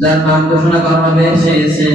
যার নাম ঘোষণা করা হবে, সে এসে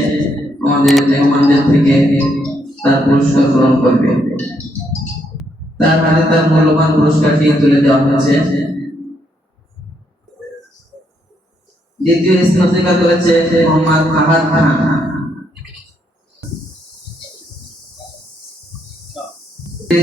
আমাদের মেহমানদের থেকে তার পুরস্কার গ্রহণ করবে। তার হাতে তার মূল্যবান পুরস্কারটি তুলে দেওয়া হয়েছে। দ্বিতীয় অধিকার করেছে মোহাম্মদ আহাদ খান।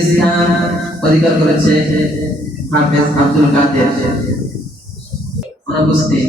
স্থান অধিকার করেছে হাফেজ আব্দুল কাদের। অনুপস্থিত।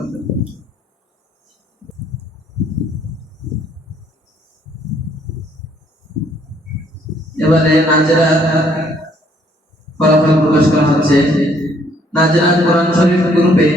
এবারে নাজরা ফলাফল প্রকাশ করা হচ্ছে। নাজরা কোরআন শরীফ গ্রুপে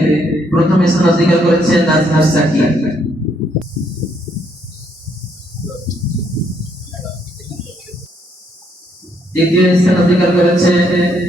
প্রথম স্থান অধিকার করেছে নাজমুস সাকি। দ্বিতীয় স্থান অধিকার করেছে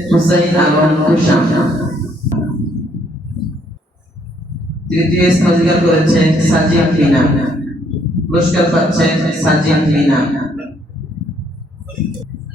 হুসাইন আলম কুশাম তৃতীয় স্থান অধিকার করেছে সাজিম মিনা। পুরস্কার পাচ্ছে সাজিম মিনা।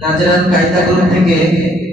নাজরান কায়দা গ্রুপ থেকে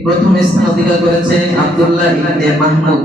প্রথম স্থান অধিকার করেছে আব্দুল্লাহ ইবনে মাহমুদ।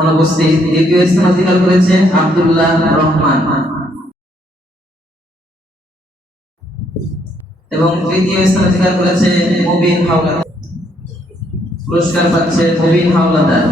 অনুপস্থিত দ্বিতীয় স্থান অধিকার করেছে আব্দুল্লাহ রহমান। এবং তৃতীয় স্থান অধিকার করেছে মুবিন হাওলাদার। পুরস্কার পাচ্ছে মুবিন হাওলাদার।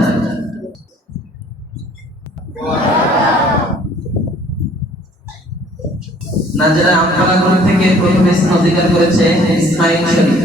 নাজরা গ্রুপ থেকে প্রথম স্থান অধিকার করেছে ইসমাইল শরীফ।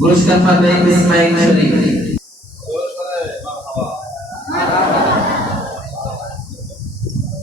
পুরস্কার পাবে ইসমাইল শরীফ।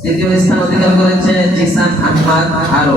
দ্বিতীয় স্থান অধিকার করেছে জিসান আহমদ আরও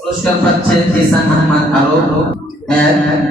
পুরস্কার পাচ্ছে জিসান আহমদ আরও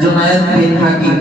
জুনায়েদ বিন হাকিম।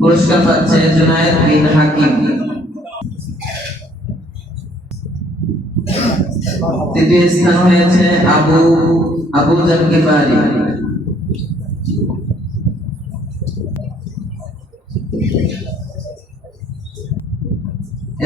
পুরস্কার পাচ্ছে জুনায়েদ বিন হাকিম। তৃতীয় স্থান হয়েছে আবু আবু গিফারি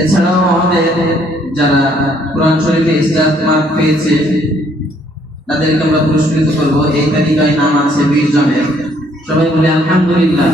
এছাড়াও আমাদের যারা কোরআন শরীফে ইসলাম মার্ক পেয়েছে, তাদেরকে আমরা পুরস্কৃত করব। এই তালিকায় নাম আছে বিশ জনের সবাই বলে, আলহামদুলিল্লাহ।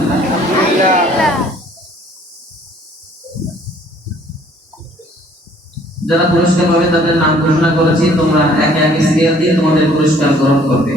যারা পুরস্কার পাবে, তাদের নাম ঘোষণা করেছি, তোমরা একে একে সিরিয়াল দিয়ে তোমাদের পুরস্কার গ্রহণ করবে।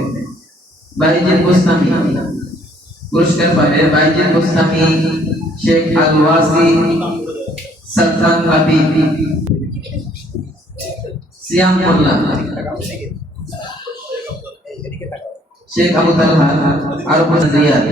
বাইজিদ গোস্তামি। পুরস্কার পাবে বাইজিদ গোস্তামি শেখ আল ওয়াসি সালমান বাবি সিয়াম মোল্লা, শেখ আবু তালহা আর জিয়াদ।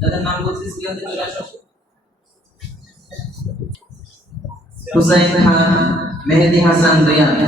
যাদের নাম বলছি সিরিয়াল দিয়ে চলে আসো। হুসাইন খান মেহেদি হাসান রিয়াদ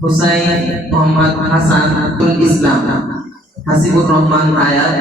হুসাইন মোহাম্মদ হাসান আব্দুল ইসলাম হাসিবুর রহমান আয়াত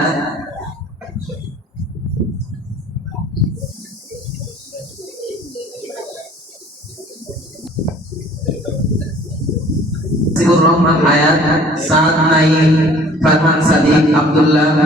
হাসিবুর রহমান আয়াত সাদ নাইম ফারহান সাদিক আব্দুল্লাহ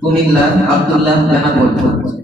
কুমিল্লা আব্দুল্লাহ বেনাপোল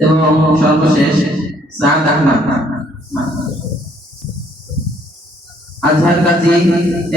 এবং সর্বশেষ সাদ আহমদ আজহার কাজী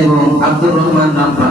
এবং আব্দুর রহমান রামপা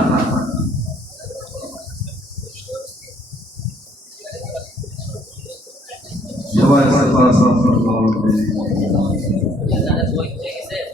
সবাই আসসালামু আলাইকুম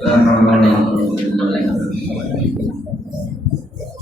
لا حول ولا قوة إلا بالله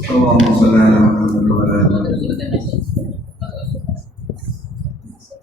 اللهم صل على محمد وعلى آل محمد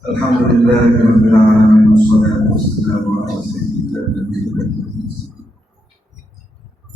الحمد لله رب العالمين والصلاة والسلام على سيدنا نبينا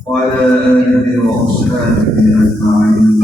وعلى آله وأصحابه أجمعين.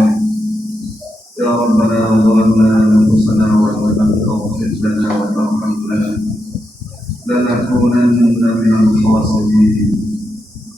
يا ربنا ظلمنا أنفسنا وإن لم تغفر لنا وترحمنا لنكونن من الخاسرين.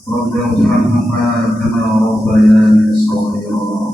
رب ارحمهما كما ربياني صغيرا.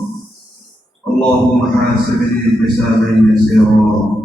اللهم حاسبني حسابا يسيرا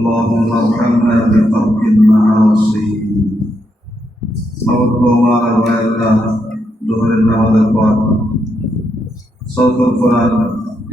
اللهم ارحمنا بترك المعاصي আমার আল্লাহ জোহরের নামাজের পর সৌদুল কোরআন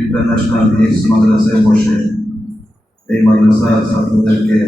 ইন্টারন্যাশনাল হিক্স মাদ্রাসায় বসে এই মাদ্রাসার ছাত্রদেরকে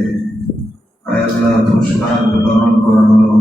আয় আল্লাহ পুরস্কার বিতরণ করা হলো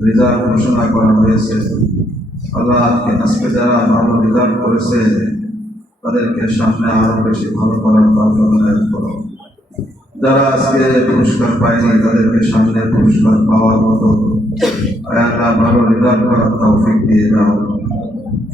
রেজাল্ট ঘোষণা করা হয়েছে আল্লাহ আজকে যারা ভালো রেজাল্ট করেছে তাদেরকে সামনে আরো বেশি ভালো করার তৌফিক করো যারা আজকে পুরস্কার পায়নি, তাদেরকে সামনে পুরস্কার পাওয়ার মতো আয়াল্লাহ ভালো রেজাল্ট করার তৌফিক দিয়ে দাও।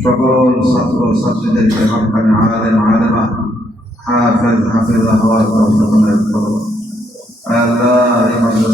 সকল ছাত্র, ছাত্রীদেরকে হকানে আলেম আলেমা হাফেজ, হাফেজা হওয়ার তৌফিক করো আল্লাহ আল্লাহ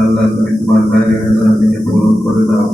আল্লাহ করে দাও।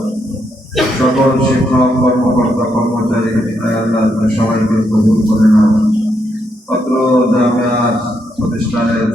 সকল শিক্ষক, কর্মকর্তা, কর্মচারী সবাইকে কবুল করে নাও। অত্র জামিয়ার প্রতিষ্ঠানের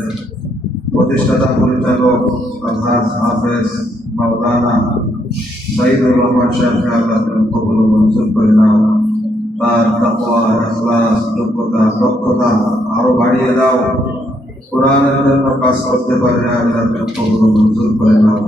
প্রতিষ্ঠাতা পরিচালক আলহাজ হাফেজ মাওলানা সাইদুর রহমান সাহেবকে আল্লাহ কবুল মঞ্জুর করে নাও। তার তাকওয়া, ইখলাস, যোগ্যতা, দক্ষতা আরও বাড়িয়ে দাও। কোরআনের জন্য কাজ করতে পারে আল্লাহ কবুল মঞ্জুর করে নাও।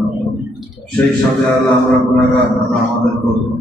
সেই সাথে আল্লাহ আমরা গুণাগার তারা আমাদের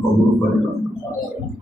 কবুল করে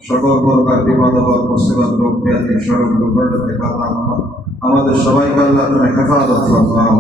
সকল প্রকার বিপদ হওয়ার মুসিবত, রোগ ব্যাধি সড়ক দুর্ঘটনা থেকে আল্লাহ আমা- আমাদের সবাইকে আল্লাহ তুমি হেফাজত ফরমাও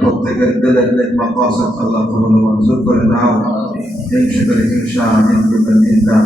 প্রত্যেকের দিলের নেক মাকাসদ আল্লাহ ও মঞ্জুর করে দাও। হিংসা করে হিংসা হিন্দু করে নিন্দা,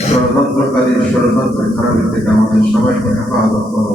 ষড়যন্ত্রকারী ষড়যন্ত্র খারাপের থেকে আমাদের সবাইকে হেফাজত করো।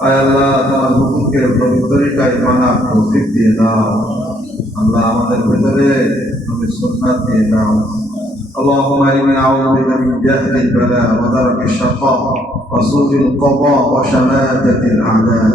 আয় আল্লাহ, তোমার হুকুমকে পবিত্রিকায় মানা তৌফিক দিয়ে দাও। আল্লাহ আমাদের ভেতরে তুমি সুন্নাত দিয়ে দাও اللهم إني أعوذ بك من جهل البلاء ودرك الشقاء وسوء القضاء وشماتة الأعداء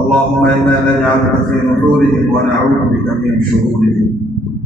اللهم إنا نجعلك في نحورهم ونعوذ بك من شرورهم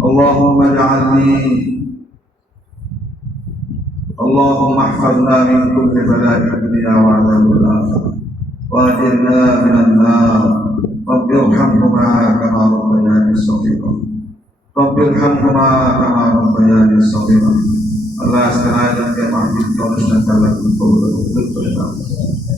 اللهم اجعلني اللهم احفظنا من كل بلاء الدنيا وعذاب الآخرة وأجرنا من النار رب ارحمهما كما ربياني صغيرا رب ارحمهما كما ربياني صغيرا الله سبحانه كما في كونشنا كلا كل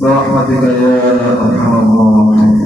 برحمتك يا أرحم